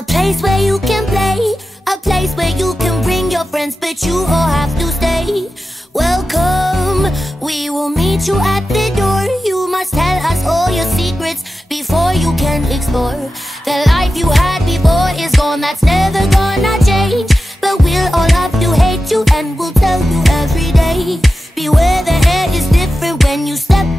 A place where you can play, a place where you can bring your friends, but you all have to stay. Welcome, we will meet you at the door. You must tell us all your secrets before you can explore. The life you had before is gone, that's never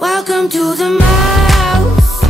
Welcome to the mouse.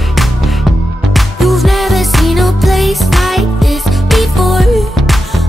You've never seen a place like this before.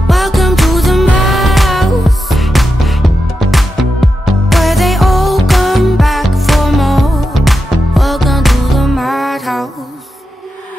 Welcome to the mouse. Where they all come back for more. Welcome to the madhouse.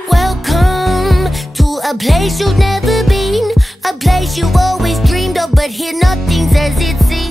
Welcome to a place you've never been. A place you've always dreamed of, but here nothing's as it seems.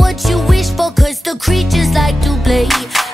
What you wish for, cause the creatures like to play.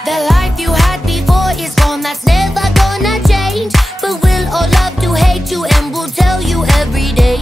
The life you had before is gone, that's never gonna change. But we'll all love to hate you, and we'll tell you every day.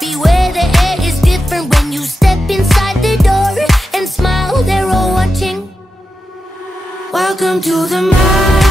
Beware, the air is different when you step inside the door and smile, they're all watching. Welcome to the mouse.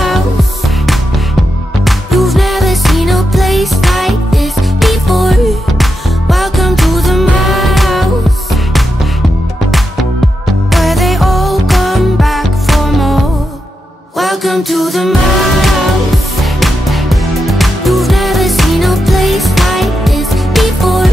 To the mouse. You've never seen a place like this before.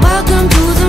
Welcome to the.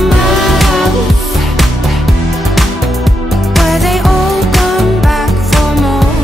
Where they all come back for more.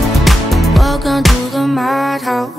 Welcome to the madhouse.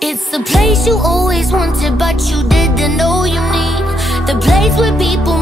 It's the place you always wanted, but you didn't know you need. The place where people